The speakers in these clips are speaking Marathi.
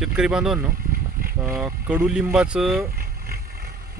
शेतकरी बांधवांनो कडुलिंबाचं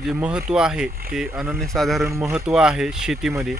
जे महत्त्व आहे ते अनन्यसाधारण महत्त्व आहे शेतीमध्ये.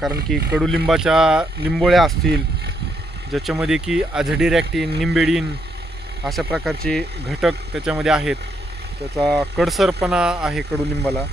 कारण की कडुलिंबाच्या लिंबोळ्या असतील ज्याच्यामध्ये की आझडीरॅक्टिन निंबेडीन अशा प्रकारचे घटक त्याच्यामध्ये आहेत त्याचा कडसरपणा आहे कडुलिंबाला.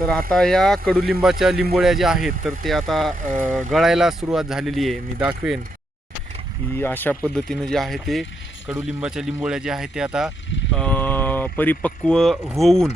तर आता या कडुलिंबाच्या लिंबोळ्या ज्या आहेत तर ते आता गळायला सुरुवात झालेली आहे. मी दाखवेन. की अशा पद्धतीनं जे आहे ते कडुलिंबाच्या लिंबोळ्या ज्या आहेत ते आता परिपक्व होऊन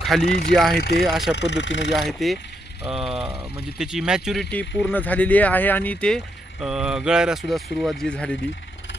खाली जे आहे ते अशा पद्धतीनं जे आहे ते म्हणजे त्याची मॅच्युरिटी पूर्ण झालेली आहे आणि ते गळायलासुद्धा सुरुवात जी झालेली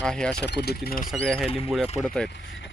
आहे अशा पद्धतीनं सगळ्या ह्या लिंबोळ्या पडत आहेत.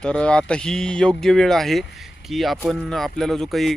तर आता ही योग्य वेळ आहे की आपण आपल्याला जो काही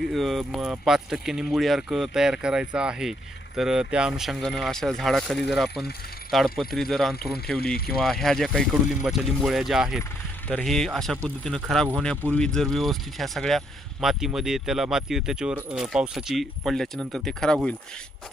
पाच टक्के निंबोळी अर्क तयार करायचा आहे तर त्या अनुषंगानं अशा झाडाखाली जर आपण ताडपत्री जर अंथरून ठेवली किंवा ह्या ज्या काही कडुलिंबाच्या लिंबोळ्या ज्या आहेत तर हे अशा पद्धतीनं खराब होण्यापूर्वी जर व्यवस्थित ह्या सगळ्या मातीमध्ये त्याला माती त्याच्यावर पावसाची पडल्याच्या नंतर ते खराब होईल.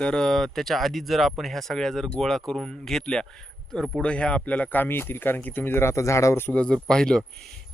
तर त्याच्या आधीच जर आपण ह्या सगळ्या जर गोळा करून घेतल्या तर पुढं ह्या आपल्याला कामी येतील. कारण की तुम्ही जर आता झाडावर सुद्धा जर पाहिलं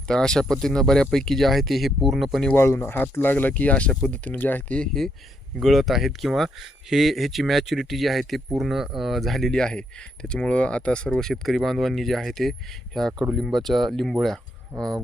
तर अशा पद्धतीनं बऱ्यापैकी जे आहे ते हे पूर्णपणे वाळून हात लागला की अशा पद्धतीनं जे आहे ते हे गळत आहेत किंवा हे ह्याची मॅच्युरिटी जी आहे ते पूर्ण झालेली आहे. त्याच्यामुळं आता सर्व शेतकरी बांधवांनी जे आहे ते ह्या कडुलिंबाच्या लिंबोळ्या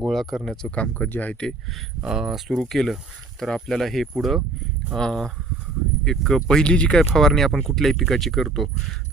गोळा करण्याचं कामकाज जे आहे ते सुरू केलं. तर आपल्याला हे पुढं एक पहिली जी काय फवारणी आपण कुठल्याही पिकाची करतो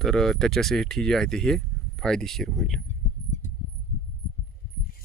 तर त्याच्यासाठी जे आहे ते हे फायदेशीर होईल.